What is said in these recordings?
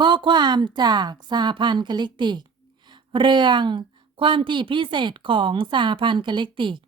ข้อความจากสหพันธ์กาล็กติก เรื่องความถี่พิเศษของสหพันธ์กาล็กติก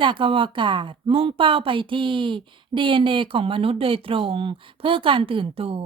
จากอวกาศมุ่งเป้าไปที่ DNA ของมนุษย์โดยตรงเพื่อการตื่นตัว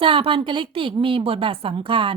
สหพันธ์กาล็กติกมีบทบาทสำคัญ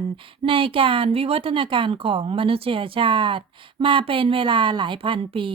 ในการวิวัฒนาการของมนุษยชาติ มาเป็นเวลาหลายพันปี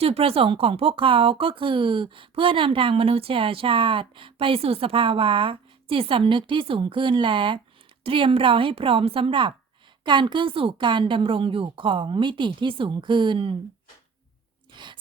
จุดประสงค์ของพวกเขาก็คือ เพื่อนำทางมนุษยชาติไปสู่สภาวะ จิตสำนึกที่สูงขึ้นและ เตรียมเราให้พร้อมสำหรับการขึ้นสู่การดำรงอยู่ของมิติที่สูงขึ้น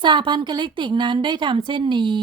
สหพันธ์กาล็กติกนั้นได้ทำเช่นนี้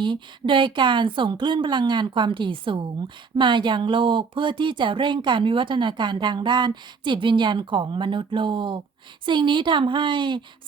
โดยการส่งคลื่นพลังงานความถี่สูง มายังโลกเพื่อที่จะเร่งการวิวัฒนาการทางด้านจิตวิญญาณของมนุษย์โลก สิ่งนี้ทำให้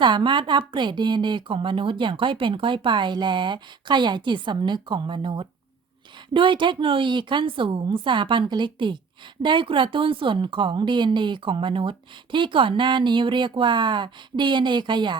สามารถอัปเกรด DNA ของมนุษย์อย่างค่อยเป็นค่อยไปและขยายจิตสำนึกของมนุษย์ ด้วยเทคโนโลยีขั้นสูงสหพันธ์กาล็กติก ได้กระตุ้นส่วนของ DNA ของมนุษย์ ที่ก่อนหน้านี้เรียกว่า DNA ขยะ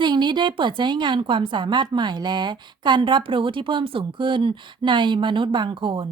สิ่งนี้ได้เปิดใช้งานความสามารถใหม่และการรับรู้ที่เพิ่มสูงขึ้นในมนุษย์บางคน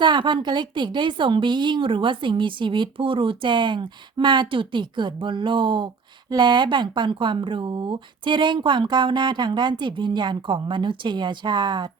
สหพันธ์กาแล็กติกได้ส่งบีอิงหรือว่าสิ่งมีชีวิตผู้รู้แจ้ง มาจุติเกิดบนโลก และแบ่งปันความรู้ ที่เร่งความก้าวหน้าทางด้านจิตวิญญาณของมนุษยชาติ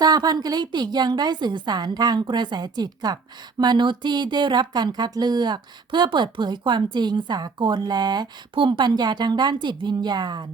สหพันธ์กาแล็กติกยังได้สื่อสารทางกระแสจิตกับ มนุษย์ที่ได้รับการคัดเลือก เพื่อเปิดเผยความจริงสากลและภูมิปัญญาทางด้านจิตวิญญาณ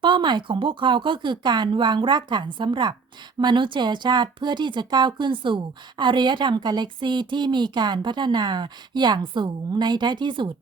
เป้าหมายของพวกเขาก็คือการวางรากฐานสำหรับ มนุษยชาติเพื่อที่จะก้าวขึ้นสู่อารยธรรมกาแล็กซีที่มีการพัฒนาอย่างสูงในท้ายที่สุด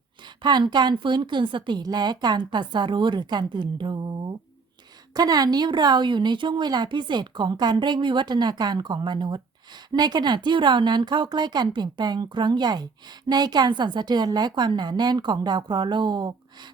ผ่านการฟื้นคืนสติและการตรัสรู้หรือการตื่นรู้ ขณะนี้เราอยู่ในช่วงเวลาพิเศษของการเร่งวิวัฒนาการของมนุษย์ ในขณะที่เรานั้นเข้าใกล้การเปลี่ยนแปลงครั้งใหญ่ ในการสั่นสะเทือนและความหนาแน่นของดาวเคราะห์โลก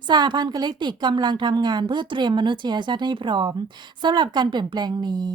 สหพันธ์กาแล็กติกกำลังทำงานเพื่อเตรียมมนุษยชาติให้พร้อมสำหรับการเปลี่ยนแปลงนี้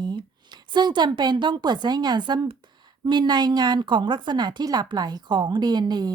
ซึ่งจำเป็นต้องเปิดใช้งานซ้ำมีในงานของลักษณะที่หลับไหลของ DNA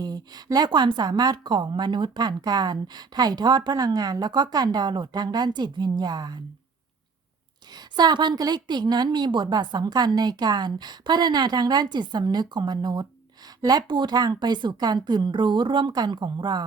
และความสามารถของมนุษย์ผ่านการ ถ่ายทอดพลังงาน แล้วก็การดาวน์โหลดทางด้านจิตวิญญาณ สหพันธ์กล็กติกนั้นมีบทบาทสำคัญในการพัฒนาทางด้านจิตสำนึกของมนุษย์ และปูทางไปสู่การตื่นรู้ร่วมกันของเรา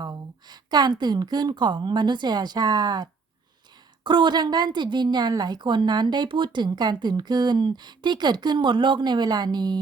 การตื่นขึ้นของมนุษยชาติ ครูทางด้านจิตวิญญาณหลายคนนั้นได้พูดถึงการตื่นขึ้น ที่เกิดขึ้นบนโลกในเวลานี้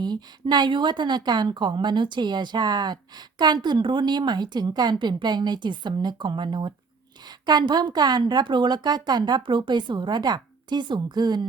ในวิวัฒนาการของมนุษยชาติ การตื่นรู้นี้หมายถึงการเปลี่ยนแปลงในจิตสำนึกของมนุษย์ การเพิ่มการรับรู้และก็การรับรู้ไปสู่ระดับ ที่สูงขึ้น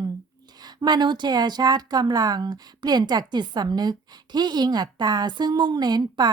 มนุษยชาติกำลังเปลี่ยนจากจิตสำนึกที่อิงอัตตาซึ่งมุ่งเน้นไป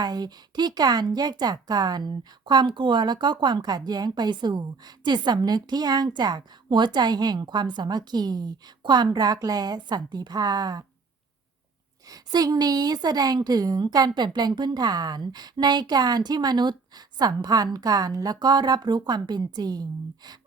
ที่การแยกจากกัน ความกลัวและก็ความขัดแย้งไปสู่ จิตสำนึกที่อ้างจากหัวใจแห่งความสามัคคี ความรักและสันติภาพ สิ่งนี้แสดงถึงการเปลี่ยนแปลงพื้นฐาน ในการที่มนุษย์สัมพันธ์กันแล้วก็รับรู้ความเป็นจริง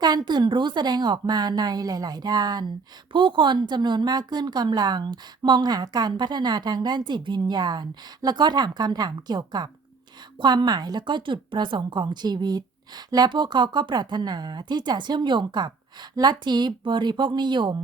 การตื่นรู้แสดงออกมาในหลาย ๆ ด้าน ผู้คนจำนวนมากขึ้นกำลัง มองหาการพัฒนาทางด้านจิตวิญญาณ แล้วก็ถามคำถามเกี่ยวกับ ความหมายและก็จุดประสงค์ของชีวิต และพวกเขาก็ปรารถนาที่จะเชื่อมโยงกับลัทธิบริโภคนิยม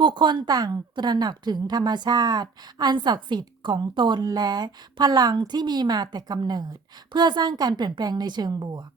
บุคคลต่างตระหนักถึงธรรมชาติ อันศักดิ์สิทธิ์ของตนและพลังที่มีมาแต่กำเนิด เพื่อสร้างการเปลี่ยนแปลงในเชิงบวก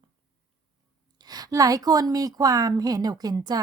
หลายคนมีความเห็นอกเห็นใจ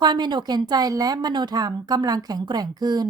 ความเห็นอกเห็นใจและมโนธรรมกำลังแข็งแกร่งขึ้น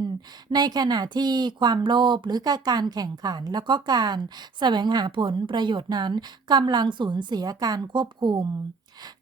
ในขณะที่ความโลภหรือการแข่งขันแล้วก็การแสวงหาผลประโยชน์นั้นกำลังสูญเสียการควบคุม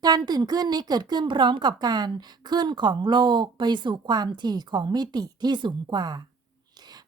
การตื่นขึ้นนี้เกิดขึ้นพร้อมกับการขึ้นของโลกไปสู่ความถี่ของมิติที่สูงกว่า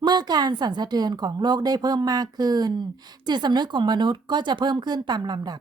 เมื่อการสั่นสะเทือนของโลกได้เพิ่มมากขึ้น จิตสำนึกของมนุษย์ก็จะเพิ่มขึ้นตามลำดับ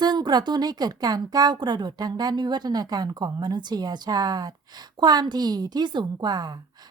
ซึ่งกระตุ้นให้เกิดการก้าวกระโดดทางด้านวิวัฒนาการของมนุษยชาติ ความถี่ที่สูงกว่า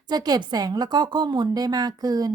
จะเก็บแสงแล้วก็ข้อมูลได้มากขึ้น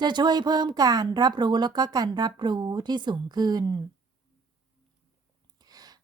จะช่วยเพิ่มการรับรู้แล้วก็การรับรู้ที่สูงขึ้น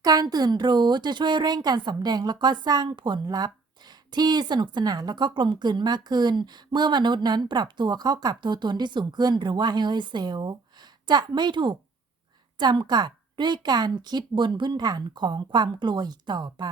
การตื่นรู้จะช่วยเร่งการสำแดงแล้วก็สร้างผลลัพธ์ ที่สนุกสนานแล้วก็กลมกลืนมากขึ้น เมื่อมนุษย์นั้นปรับตัวเข้ากับตัวตนที่สูงขึ้น หรือว่า Hell Self จะไม่ถูกจำกัดด้วยการคิดบนพื้นฐานของความกลัวอีกต่อไป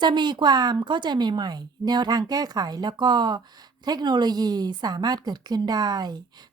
จะมีความเข้าใจใหม่ๆ แนวทางแก้ไขแล้วก็เทคโนโลยีสามารถเกิดขึ้นได้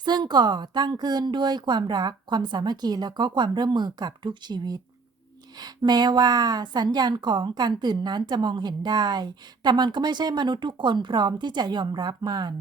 ซึ่งก่อตั้งขึ้นด้วยความรัก ความสามัคคี แล้วก็ความร่วมมือกับทุกชีวิต แม้ว่าสัญญาณของการตื่นนั้นจะมองเห็นได้ แต่มันก็ไม่ใช่มนุษย์ทุกคนพร้อมที่จะยอมรับมัน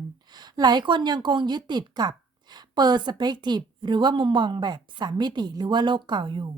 หลายคนยังคงยึดติดกับเปอร์สเปกทีฟหรือว่ามุมมองแบบสามมิติหรือว่าโลกเก่าอยู่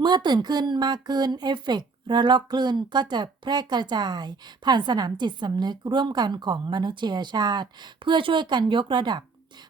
เมื่อตื่นขึ้นมากขึ้นเอฟเฟกต์ระลอกคลื่นก็จะแพร่กระจาย ผ่านสนามจิตสำนึกร่วมกันของมนุษยชาติ เพื่อช่วยกันยกระดับ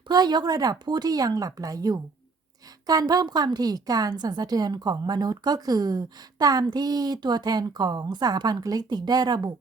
เพื่อยกระดับผู้ที่ยังหลับไหลอยู่ การเพิ่มความถี่การสั่นสะเทือนของมนุษย์ก็คือ ตามที่ตัวแทนของสหพันธ์กาแล็กติกได้ระบุ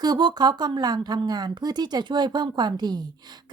คือพวกเขากำลังทำงานเพื่อที่จะช่วยเพิ่มความถี่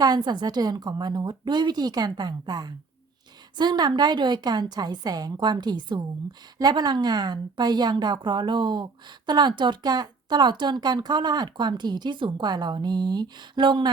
การสั่นสะเทือนของมนุษย์ด้วยวิธีการต่างๆ ซึ่งนำได้โดยการฉายแสงความถี่สูง และพลังงานไปยังดาวเคราะห์โลก ตลอดจนการตลอดจนการเข้ารหัสความถี่ที่สูงกว่าเหล่านี้ ลงใน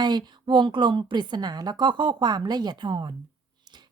วงกลมปริศนาแล้วก็ข้อความละเอียดอ่อน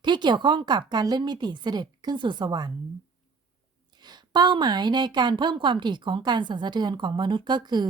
ที่เกี่ยวข้องกับการเลื่อนมิติเสด็จขึ้นสู่สวรรค์ เป้าหมายในการเพิ่มความถี่ของการสั่นสะเทือนของมนุษย์ก็คือ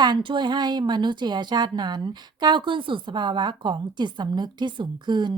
การช่วยให้มนุษยชาตินั้น ก้าวขึ้นสู่สภาวะของจิตสำนึกที่สูงขึ้น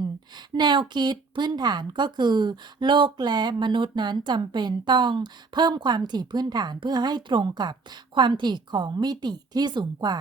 แนวคิดพื้นฐานก็คือ โลกและมนุษย์นั้นจำเป็นต้องเพิ่มความถี่พื้นฐานเพื่อให้ตรงกับความถี่ของมิติที่สูงกว่า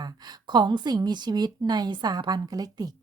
ของสิ่งมีชีวิตในสหพันธ์กาแล็กติก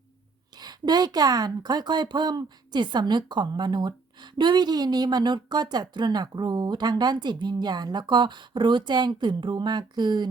ด้วยการค่อยๆเพิ่มจิตสำนึกของมนุษย์ ด้วยวิธีนี้มนุษย์ก็จะตระหนักรู้ทางด้านจิตวิญญาณ แล้วก็รู้แจ้งตื่นรู้มากขึ้น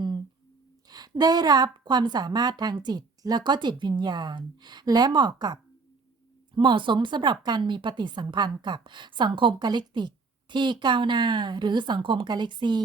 ได้รับความสามารถทางจิตแล้วก็จิตวิญญาณ และเหมาะกับเหมาะสมสำหรับการมีปฏิสัมพันธ์กับสังคมกาแล็กติกที่ก้าวหน้าหรือสังคมกาแล็กซี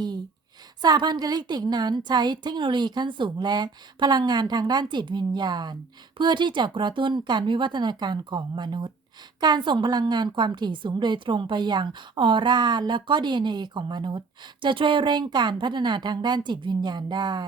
สาพันธ์กาลิกติกนั้นใช้เทคโนโลยีขั้นสูงและพลังงานทางด้านจิตวิญญาณ เพื่อที่จะกระตุ้นการวิวัฒนาการของมนุษย์ การส่งพลังงานความถี่สูงโดยตรงไปยังออร่าและก็ DNA ของมนุษย์ จะช่วยเร่งการพัฒนาทางด้านจิตวิญญาณได้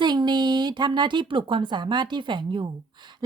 สิ่งนี้ทำหน้าที่ปลุกความสามารถที่แฝงอยู่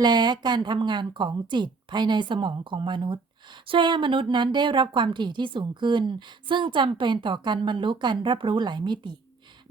และการทำงานของจิตภายในสมองของมนุษย์ ช่วยให้มนุษย์นั้นได้รับความถี่ที่สูงขึ้น ซึ่งจำเป็นต่อการบรรลุการรับรู้หลายมิติ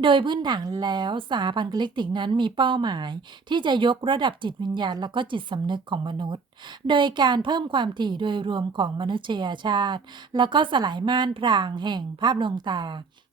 โดยพื้นฐานแล้วสหพันธ์กล็กติกนั้นมีเป้าหมาย ที่จะยกระดับจิตวิญญาณและก็จิตสำนึกของมนุษย์ โดยการเพิ่มความถี่โดยรวมของมนุษยชาติ แล้วก็สลายม่านพรางแห่งภาพลวงตา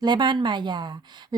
และม่านมายา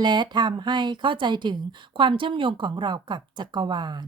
และทำให้เข้าใจถึงความเชื่อมโยงของเรากับจักรวาล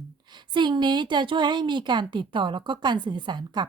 สิ่งนี้จะช่วยให้มีการติดต่อแล้วก็การสื่อสารกับ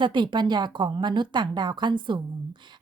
สติปัญญาของมนุษย์ต่างดาวขั้นสูง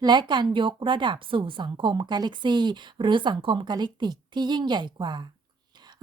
และการยกระดับสู่สังคมกาแล็กซีหรือสังคมกาแล็กติกที่ยิ่งใหญ่กว่า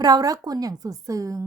เรารักคุณอย่างสุดซึ้ง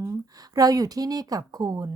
เราอยู่ที่นี่กับคุณ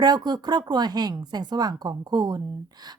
เราคือครอบครัวแห่งแสงสว่างของคุณ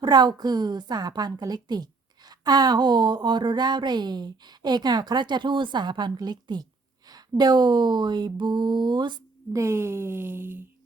เราคือสหพันธ์กาแล็กติก อาโฮออโรราเร เอกอัครราชทูตสหพันธ์กาแล็กติก โดยบูสเดย์